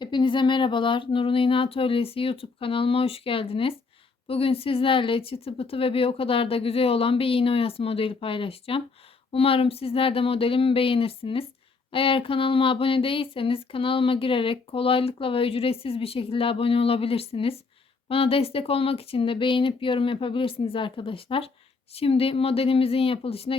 Hepinize merhabalar. Nurun İğne Atölyesi YouTube kanalıma hoş geldiniz. Bugün sizlerle çıtı pıtı ve bir o kadar da güzel olan bir iğne oyası modeli paylaşacağım. Umarım sizler de modelimi beğenirsiniz. Eğer kanalıma abone değilseniz kanalıma girerek kolaylıkla ve ücretsiz bir şekilde abone olabilirsiniz. Bana destek olmak için de beğenip yorum yapabilirsiniz arkadaşlar. Şimdi modelimizin yapılışına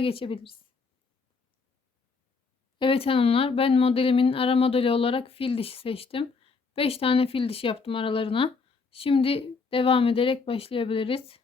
geçebiliriz. Evet hanımlar ben modelimin ara modeli olarak fil dişi seçtim. 5 tane fil dişi yaptım aralarına. Şimdi devam ederek başlayabiliriz.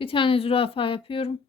Bir tane zürafa yapıyorum.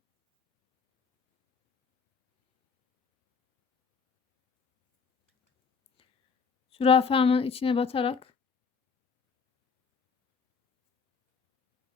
Zürafamın içine batarak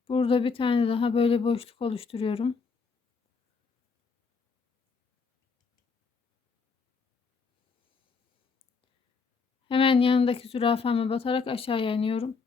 burada bir tane daha böyle boşluk oluşturuyorum. Hemen yanındaki zürafama batarak aşağıya iniyorum.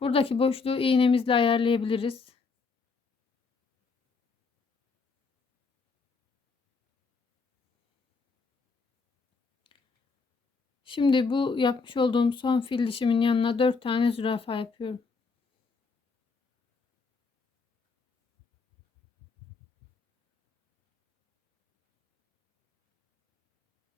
Buradaki boşluğu iğnemizle ayarlayabiliriz. Şimdi bu yapmış olduğum son fil dişimin yanına 4 tane zürafa yapıyorum.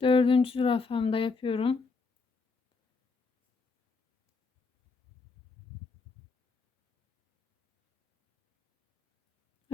Dördüncü zürafamda yapıyorum.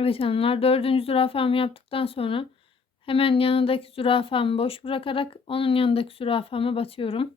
Evet hanımlar dördüncü zürafamı yaptıktan sonra hemen yanındaki zürafamı boş bırakarak onun yanındaki zürafamı batıyorum.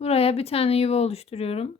Buraya bir tane yuva oluşturuyorum.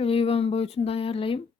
Şöyle yuvanın boyutunu ayarlayayım.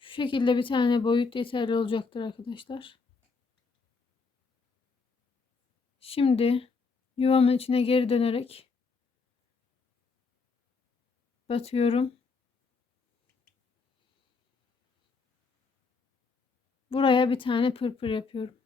Şu şekilde bir tane boyut yeterli olacaktır arkadaşlar. Şimdi yuvamın içine geri dönerek batıyorum. Buraya bir tane pırpır yapıyorum.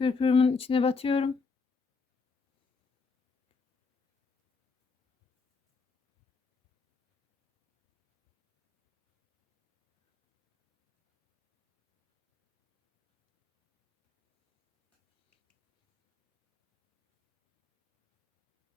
Pırpırımın içine batıyorum.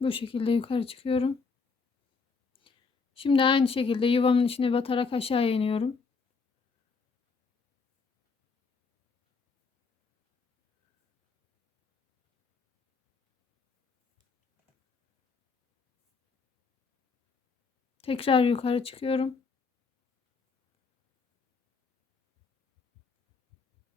Bu şekilde yukarı çıkıyorum. Şimdi aynı şekilde yuvamın içine batarak aşağıya iniyorum. Tekrar yukarı çıkıyorum.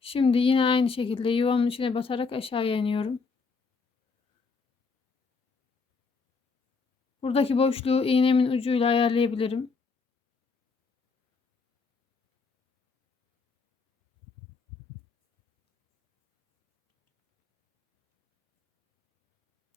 Şimdi yine aynı şekilde yuvamın içine batarak aşağıya iniyorum. Buradaki boşluğu iğnemin ucuyla ayarlayabilirim.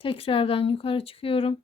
Tekrardan yukarı çıkıyorum.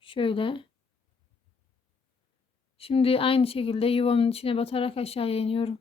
Şöyle. Şimdi aynı şekilde yuvamın içine batarak aşağıya iniyorum.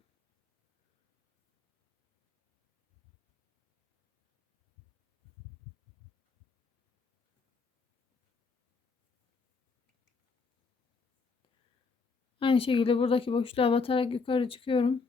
Aynı şekilde buradaki boşluğa batarak yukarı çıkıyorum.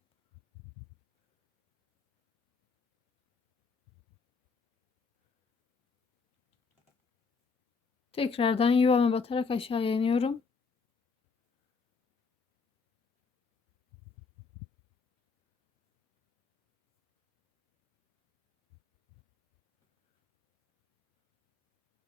Tekrardan yuvama batarak aşağıya iniyorum.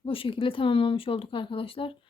Bu şekilde tamamlamış olduk arkadaşlar.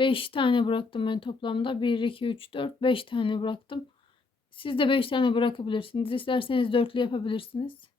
5 tane bıraktım ben toplamda. 1, 2, 3, 4, 5 tane bıraktım. Siz de 5 tane bırakabilirsiniz. İsterseniz dörtlü yapabilirsiniz.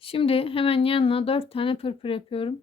Şimdi hemen yanına 4 tane pırpır yapıyorum.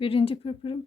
Birinci pırpırım.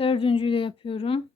Dördüncüyü de yapıyorum.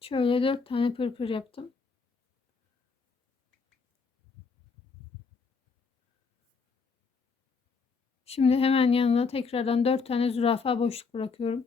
Şöyle dört tane pırpır yaptım. Şimdi hemen yanına tekrardan dört tane zürafa boşluk bırakıyorum.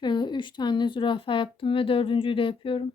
Şöyle 3 tane zürafa yaptım ve dördüncüyü de yapıyorum.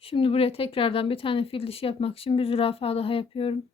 Şimdi buraya tekrardan bir tane fil dişi yapmak için bir zürafa daha yapıyorum.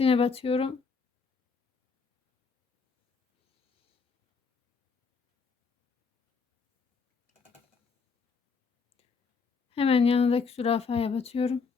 İçine batıyorum. Hemen yanındaki zürafaya batıyorum.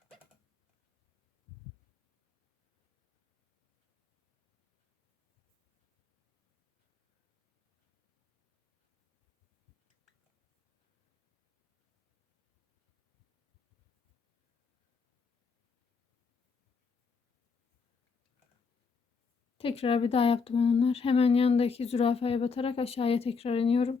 Tekrar bir daha yaptım onlar. Hemen yanındaki zürafaya batarak aşağıya tekrar iniyorum.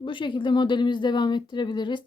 Bu şekilde modelimizi devam ettirebiliriz.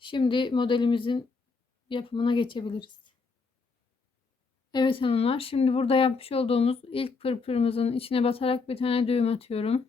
Şimdi modelimizin yapımına geçebiliriz. Evet hanımlar şimdi burada yapmış olduğumuz ilk pırpırımızın içine batarak bir tane düğüm atıyorum.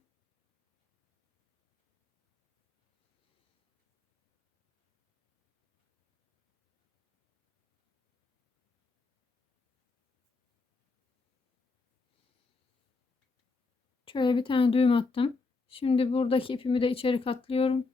Şöyle bir tane düğüm attım. Şimdi buradaki ipimi de içeri katlıyorum.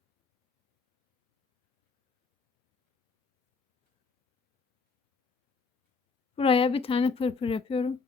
Buraya bir tane pırpır yapıyorum.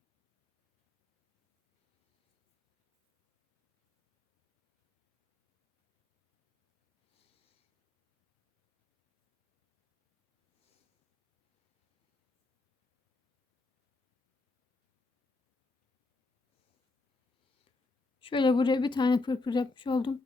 Şöyle buraya bir tane pırpır yapmış oldum.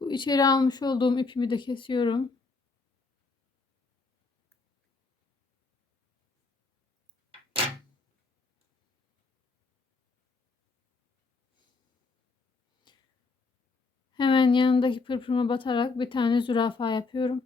Bu içeri almış olduğum ipimi de kesiyorum. Hemen yanındaki pırpırıma batarak bir tane zürafa yapıyorum.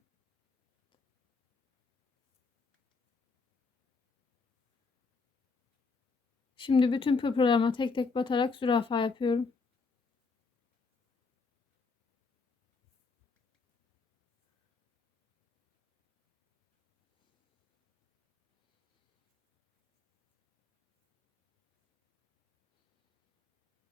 Şimdi bütün pırpırlarıma tek tek batarak zürafa yapıyorum.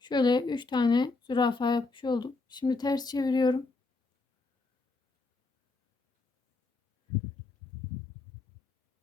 Şöyle 3 tane zürafa yapmış oldum. Şimdi ters çeviriyorum.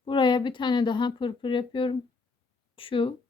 Buraya bir tane daha pırpır yapıyorum. Şu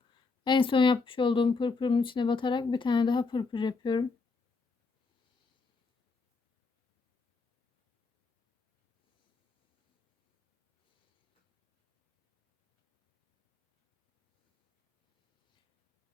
en son yapmış olduğum pırpırın içine batarak bir tane daha pırpır yapıyorum.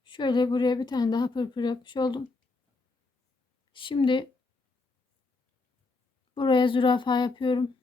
Şöyle buraya bir tane daha pırpır yapmış oldum. Şimdi buraya zürafa yapıyorum.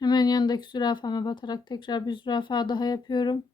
Hemen yanındaki zürafama batarak tekrar bir zürafa daha yapıyorum.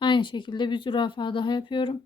Aynı şekilde bir zürafa daha yapıyorum.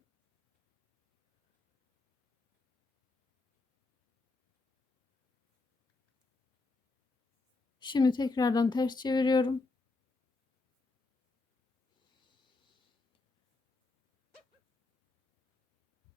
Şimdi tekrardan ters çeviriyorum.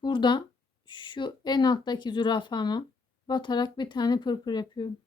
Burada şu en alttaki zürafama batarak bir tane pırpır yapıyorum.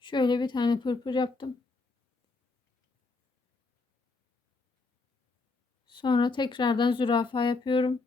Şöyle bir tane pırpır yaptım. Sonra tekrardan zürafa yapıyorum.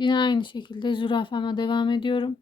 Yine aynı şekilde zürafama devam ediyorum.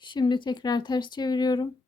Şimdi tekrar ters çeviriyorum.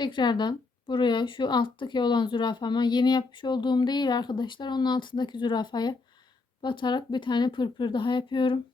Tekrardan buraya şu alttaki olan zürafama yeni yapmış olduğum değil arkadaşlar. Onun altındaki zürafaya batarak bir tane pırpır daha yapıyorum.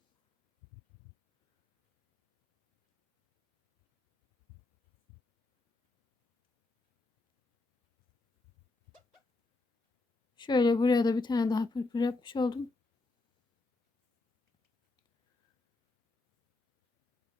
Şöyle buraya da bir tane daha pırpır yapmış oldum.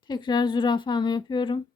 Tekrar zürafamı yapıyorum.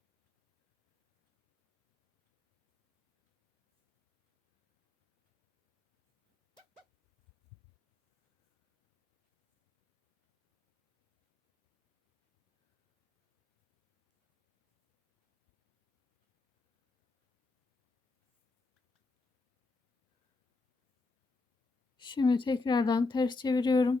Şimdi tekrardan ters çeviriyorum.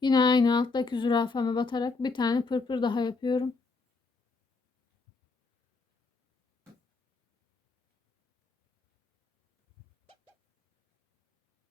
Yine aynı alttaki zürafama batarak bir tane pırpır daha yapıyorum.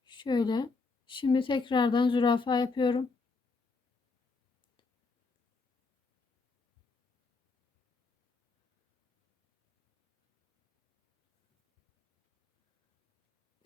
Şöyle. Şimdi tekrardan zürafa yapıyorum.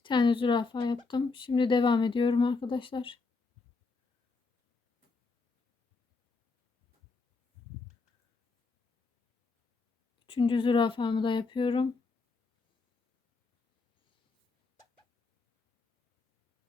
Tane zürafa yaptım. Şimdi devam ediyorum arkadaşlar. Üçüncü zürafamı da yapıyorum.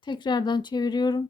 Tekrardan çeviriyorum.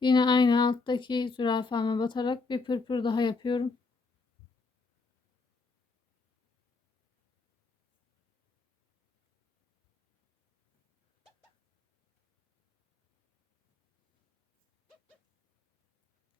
Yine aynı alttaki zürafama batarak bir pırpır daha yapıyorum.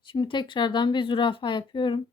Şimdi tekrardan bir zürafa yapıyorum.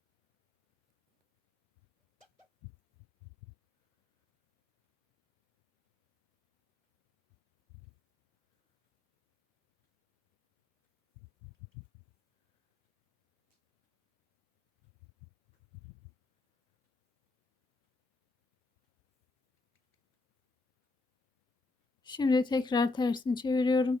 Şimdi tekrar tersini çeviriyorum.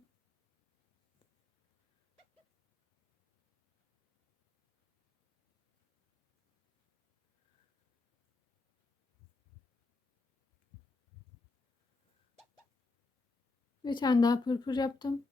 Bir tane daha pırpır yaptım.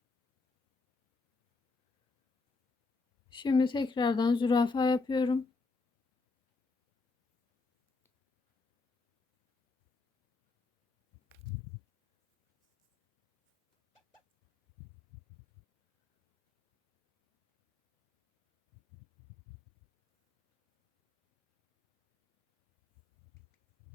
Şimdi tekrardan zürafa yapıyorum.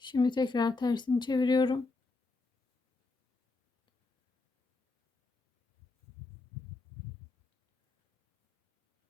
Şimdi tekrar tersini çeviriyorum.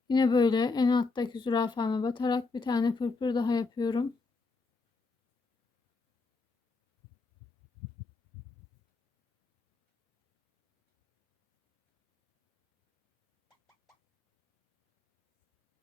Yine böyle en alttaki zürafama batarak bir tane pırpır daha yapıyorum.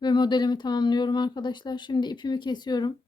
Ve modelimi tamamlıyorum arkadaşlar. Şimdi ipimi kesiyorum.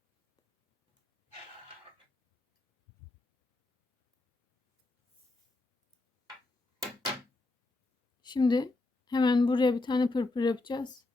Şimdi hemen buraya bir tane pırpır yapacağız.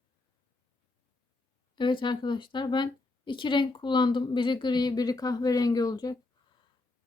Evet arkadaşlar ben iki renk kullandım. Biri gri biri kahverengi olacak.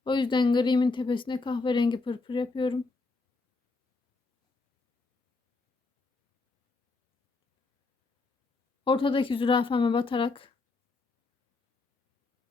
O yüzden grimin tepesine kahverengi pırpır yapıyorum. Ortadaki zürafama batarak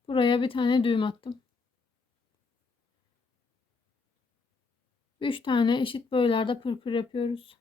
buraya bir tane düğüm attım. 3 tane eşit boylarda pırpır yapıyoruz.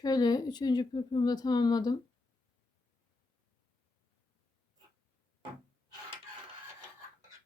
Şöyle üçüncü pırpırımı da tamamladım.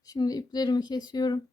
Şimdi iplerimi kesiyorum.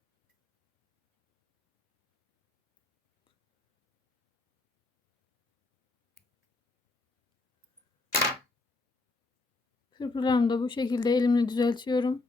Pırpırlarımı da bu şekilde elimle düzeltiyorum.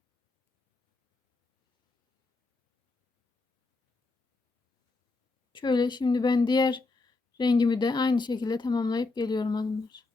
Şöyle şimdi ben diğer rengimi de aynı şekilde tamamlayıp geliyorum hanımlar.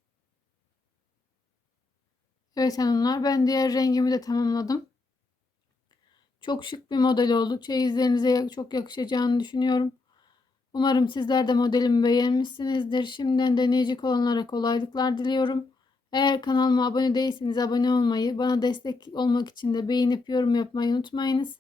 Evet hanımlar ben diğer rengimi de tamamladım. Çok şık bir model oldu. Çeyizlerinize çok yakışacağını düşünüyorum. Umarım sizler de modelimi beğenmişsinizdir. Şimdiden deneyecek olanlara kolaylıklar diliyorum. Eğer kanalıma abone değilseniz abone olmayı, bana destek olmak için de beğenip yorum yapmayı unutmayınız.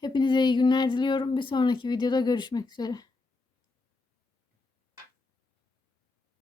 Hepinize iyi günler diliyorum. Bir sonraki videoda görüşmek üzere.